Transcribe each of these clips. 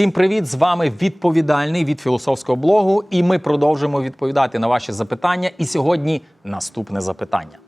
Всім привіт! З вами відповідальний від філософського блогу, і ми продовжимо відповідати на ваші запитання. І сьогодні наступне запитання.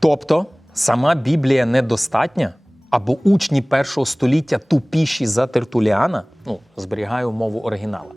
Тобто, сама Біблія недостатня? Або учні першого століття тупіші за Тертуліана? Ну, зберігаю мову оригінала.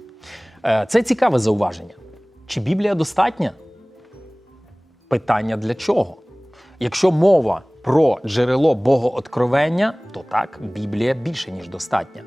Е, Це цікаве зауваження. Чи Біблія достатня? Питання для чого? Якщо мова про джерело богооткровення, то так, Біблія більше, ніж достатня.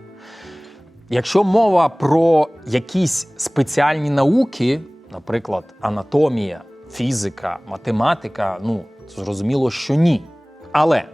Якщо мова про якісь спеціальні науки, наприклад, анатомія, фізика, математика, ну зрозуміло, що ні. Але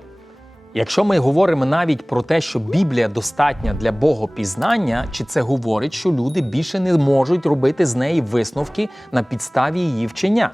якщо ми говоримо навіть про те, що Біблія достатня для богопізнання, чи це говорить, що люди більше не можуть робити з неї висновки на підставі її вчення?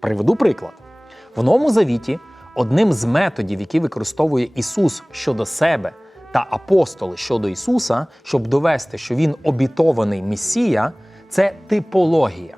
Приведу приклад. В Новому Завіті одним з методів, які використовує Ісус щодо себе та апостоли щодо Ісуса, щоб довести, що Він обітований Месія, це типологія.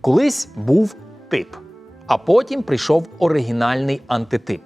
Колись був тип, а потім прийшов оригінальний антитип.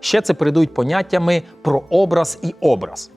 Ще це передають поняттями про образ і образ.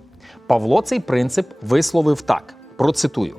Павло цей принцип висловив так: процитую: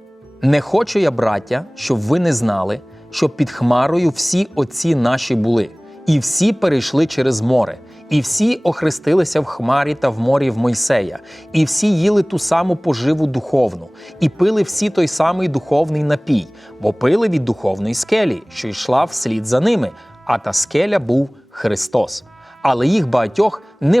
Не хочу я, браття, щоб ви не знали, що під хмарою всі отці наші були, і всі перейшли через море, і всі охрестилися в хмарі та в морі в Мойсея, і всі їли ту саму поживу духовну, і пили всі той самий духовний напій, бо пили від духовної скелі, що йшла вслід за ними, а та скеля був Христос. Але їх багатьох не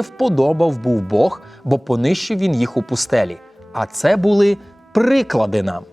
вподобав був Бог, бо понищив він їх у пустелі. А це були приклади нам.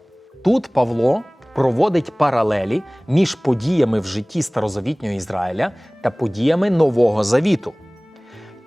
Тут Павло проводить паралелі між подіями в житті старозавітнього Ізраїля та подіями Нового Завіту.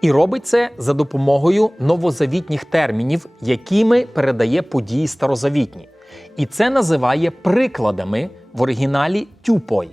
І робить це за допомогою новозавітніх термінів, якими передає події старозавітні. І це називає прикладами в оригіналі тюпой.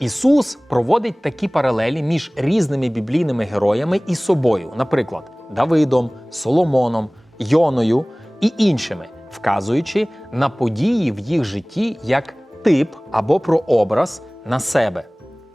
Ісус проводить такі паралелі між різними біблійними героями і собою, наприклад, Давидом, Соломоном, Йоною і іншими, вказуючи на події в їх житті як тип або прообраз на себе.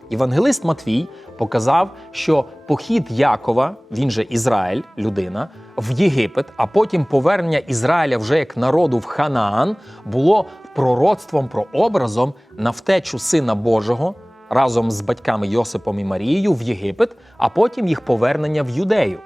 Євангелист Матвій показав, що похід Якова, він же Ізраїль, людина, в Єгипет, а потім повернення Ізраїля вже як народу в Ханаан, було пророцтвом прообразом на втечу Сина Божого разом з батьками Йосипом і Марією в Єгипет, а потім їх повернення в Юдею.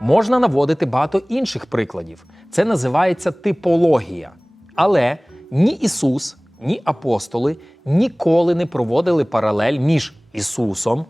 Можна наводити багато інших прикладів. Це називається типологія. Але ні Ісус, ні апостоли ніколи не проводили паралель між Ісусом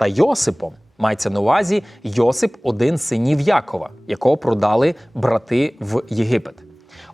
та Йосипом. Мається на увазі Йосип один синів Якова, якого продали брати в Єгипет.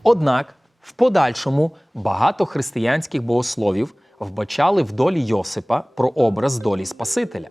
Однак в подальшому багато християнських богословів вбачали в долі Йосипа прообраз долі Спасителя,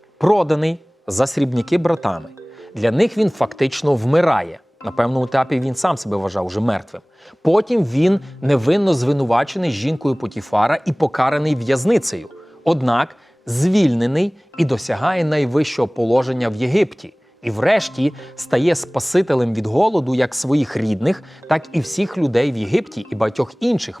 проданий за срібняки братами. Для них він фактично вмирає. На певному етапі він сам себе вважав уже мертвим. Потім він невинно звинувачений жінкою Потіфара і покараний в'язницею. Однак звільнений і досягає найвищого положення в Єгипті. І, врешті, стає спасителем від голоду як своїх рідних, так і всіх людей в Єгипті і багатьох інших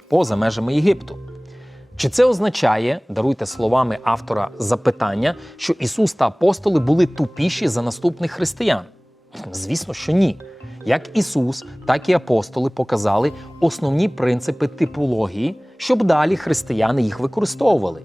поза межами Єгипту. Чи це означає, даруйте словами автора запитання, що Ісус та апостоли були тупіші за наступних християн? Звісно, що ні. Як Ісус, так і апостоли показали основні принципи типології, щоб далі християни їх використовували.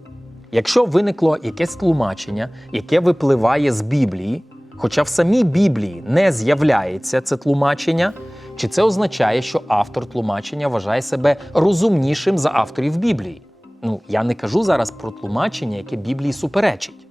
Якщо виникло якесь тлумачення, яке випливає з Біблії, хоча в самій Біблії не з'являється це тлумачення, чи це означає, що автор тлумачення вважає себе розумнішим за авторів Біблії? Ну, я не кажу зараз про тлумачення, яке Біблії суперечить.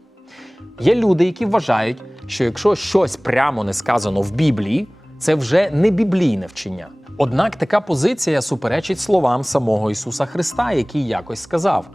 Є люди, які вважають, що якщо щось прямо не сказано в Біблії, це вже не біблійне вчення. Однак така позиція суперечить словам самого Ісуса Христа, який якось сказав.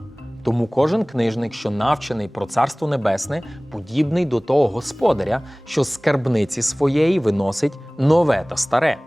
Тому кожен книжник, що навчений про Царство Небесне, подібний до того господаря, що з скарбниці своєї виносить нове та старе.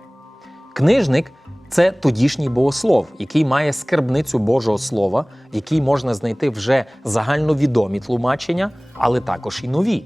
Книжник це тодішній богослов, який має скарбницю Божого Слова, в якій можна знайти вже загальновідомі тлумачення, але також і нові.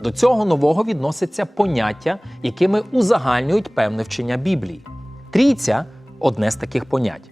До цього нового відносяться поняття, якими узагальнюють певне вчення Біблії. Трійця одне з таких понять.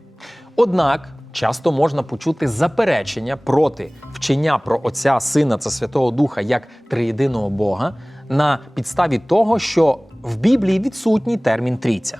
Однак часто можна почути заперечення проти вчення про Отця, Сина та Святого Духа як триєдиного Бога на підставі того, що в Біблії відсутній термін трійця.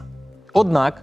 Однак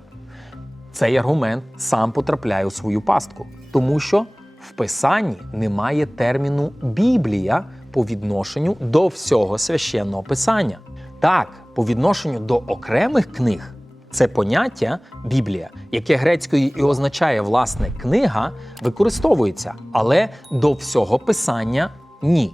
цей аргумент сам потрапляє у свою пастку, тому що в писанні немає терміну Біблія по відношенню до всього священного писання. Так, по відношенню до окремих книг це поняття Біблія, яке грецькою і означає власне книга, використовується, але до всього писання ні.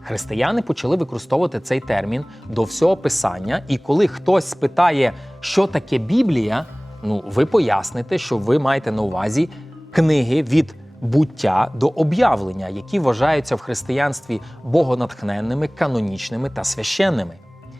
Християни почали використовувати цей термін до всього писання, і коли хтось спитає, що таке Біблія, ну ви поясните, що ви маєте на увазі книги від буття до об'явлення, які вважаються в християнстві богонатхненними, канонічними та священними.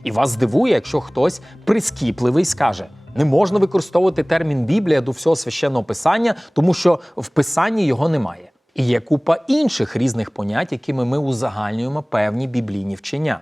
І вас здивує, якщо хтось прискіпливий скаже: не можна використовувати термін Біблія до всього священного писання, тому що в писанні його немає. І є купа інших різних понять, якими ми узагальнюємо певні біблійні вчення.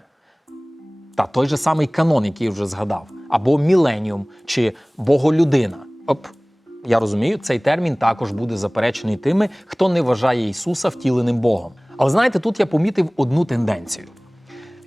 Та той же самий канон, який я вже згадав, або міленіум чи боголюдина. Оп, я розумію, цей термін також буде заперечений тими, хто не вважає Ісуса втіленим Богом. Але знаєте, тут я помітив одну тенденцію.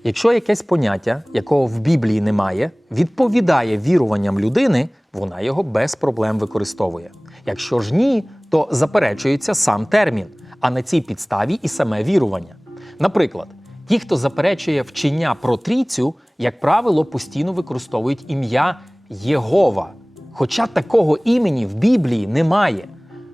Якщо якесь поняття, якого в Біблії немає, відповідає віруванням людини, вона його без проблем використовує. Якщо ж ні, то заперечується сам термін, а на цій підставі і саме вірування. Наприклад, ті, хто заперечує вчення про трійцю, як правило, постійно використовують ім'я Єгова. Хоча такого імені в Біблії немає.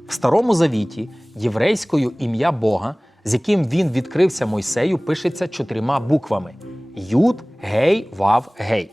В Старому Завіті єврейською ім'я Бога, з яким він відкрився Мойсею, пишеться чотирма буквами: Юд, Гей, Вав, Гей,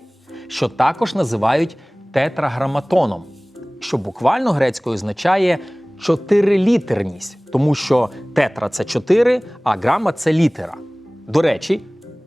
що також називають тетраграматоном, що буквально грецькою означає чотирилітерність, тому що тетра це чотири, а грама це літера. До речі,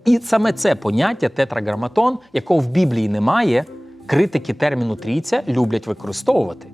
і саме це поняття тетраграматон, якого в Біблії немає, критики терміну трійця люблять використовувати.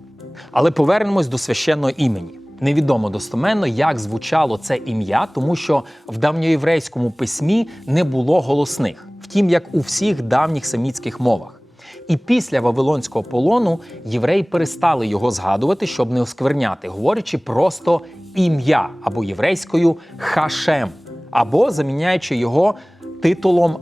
Але повернемось до священного імені. Невідомо достоменно, як звучало це ім'я, тому що в давньоєврейському письмі не було голосних, втім, як у всіх давніх семітських мовах. І після Вавилонського полону євреї перестали його згадувати, щоб не оскверняти, говорячи просто ім'я або єврейською хашем, або заміняючи його титулом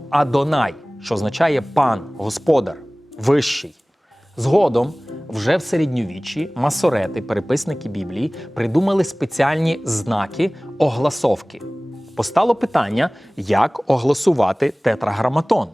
Адонай, що означає пан, господар, вищий. Згодом, вже в середньовіччі, масорети, переписники Біблії, придумали спеціальні знаки огласовки. Постало питання, як огласувати тетраграматон.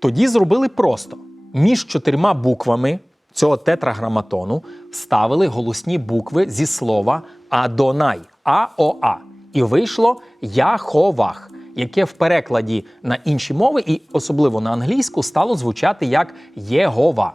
Тоді зробили просто: між чотирма буквами цього тетраграматону вставили голосні букви зі слова Адонай АОА. І вийшло Яховах, яке в перекладі на інші мови, і особливо на англійську, стало звучати як Єгова.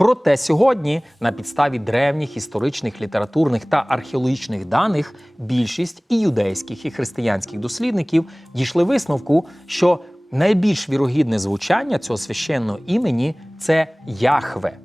Проте сьогодні, на підставі древніх історичних, літературних та археологічних даних, більшість і юдейських, і християнських дослідників дійшли висновку, що найбільш вірогідне звучання цього священного імені це Яхве.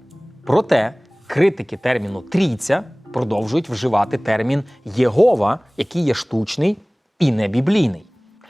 Проте критики терміну трійця продовжують вживати термін Єгова, який є штучний і не біблійний.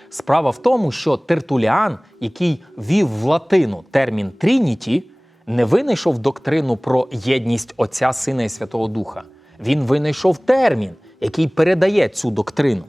Справа в тому, що Тертуліан, який вів в латину термін Трініті, не винайшов доктрину про єдність Отця, Сина і Святого Духа. Він винайшов термін, який передає цю доктрину.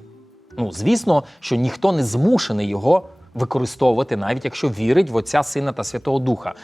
Ну, звісно, що ніхто не змушений його використовувати, навіть якщо вірить в Отця, Сина та Святого Духа.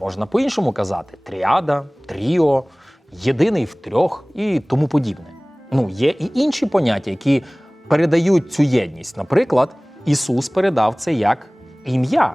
Можна по-іншому казати: тріада, тріо, єдиний в трьох і тому подібне. Ну, є і інші поняття, які передають цю єдність. Наприклад, Ісус передав це як ім'я,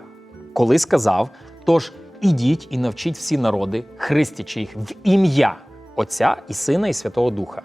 коли сказав: тож ідіть і навчіть всі народи, хрестячи їх в ім'я Отця і Сина і Святого Духа.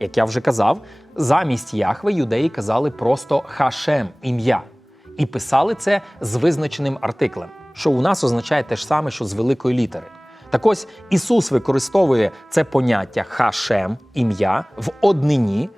Як я вже казав, замість Яхве юдеї казали просто Хашем ім'я. І писали це з визначеним артиклем, що у нас означає те ж саме, що з великої літери. Так ось Ісус використовує це поняття Хашем ім'я в однині,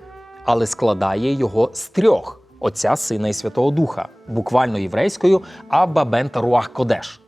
але складає його з трьох Отця, Сина і Святого Духа, буквально єврейською Абба Бен Таруах Кодеш.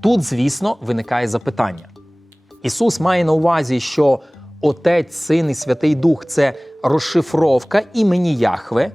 Тут, звісно, виникає запитання. Ісус має на увазі, що Отець, Син і Святий Дух це розшифровка імені Яхве,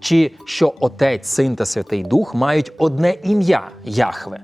чи що Отець, Син та Святий Дух мають одне ім'я Яхве.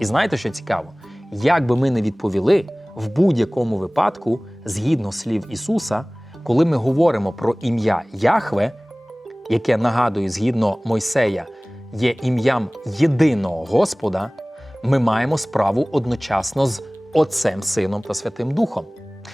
І знаєте, що цікаво? Як би ми не відповіли, в будь-якому випадку, згідно слів Ісуса, коли ми говоримо про ім'я Яхве, яке нагадую, згідно Мойсея, є ім'ям єдиного Господа, ми маємо справу одночасно з Отцем, Сином та Святим Духом.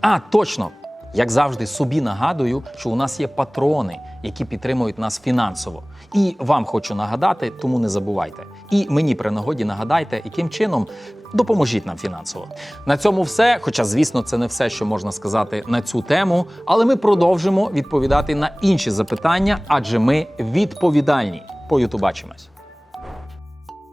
А, точно! Як завжди, собі нагадую, що у нас є патрони, які підтримують нас фінансово. І вам хочу нагадати, тому не забувайте. І мені при нагоді нагадайте, яким чином допоможіть нам фінансово. На цьому все. Хоча, звісно, це не все, що можна сказати на цю тему, але ми продовжимо відповідати на інші запитання, адже ми відповідальні. По ютубачимось.